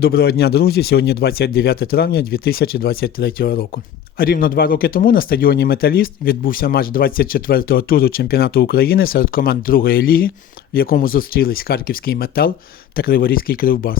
Доброго дня, друзі! Сьогодні 29 травня 2023 року. А рівно два роки тому на стадіоні Металіст відбувся матч 24-го туру чемпіонату України серед команд другої ліги, в якому зустрілись Харківський метал та Криворізький Кривбас.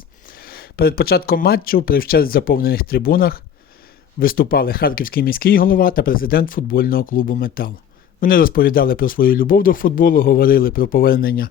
Перед початком матчу при вщент заповнених трибунах виступали Харківський міський голова та президент футбольного клубу Метал. Вони розповідали про свою любов до футболу, говорили про повернення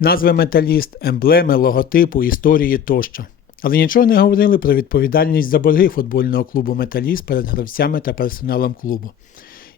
назви металіст, емблеми, логотипу, історії тощо. Але нічого не говорили про відповідальність за борги футбольного клубу Металіст перед гравцями та персоналом клубу.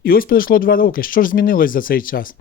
І ось пройшло два роки. Що ж змінилось за цей час?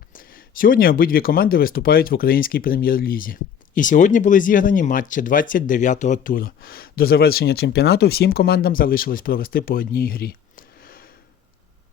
Сьогодні обидві команди виступають в українській прем'єр-лізі. І сьогодні були зіграні матчі 29-го туру. До завершення чемпіонату всім командам залишилось провести по одній грі.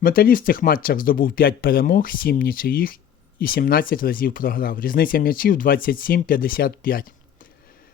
Металіст в цих матчах здобув 5 перемог, 7 нічиїх і 17 разів програв. Різниця м'ячів 27-55,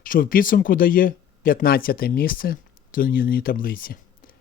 що в підсумку дає 15 місце в турнірній таблиці.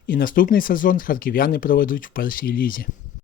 І наступний сезон харків'яни проведуть в першій лізі.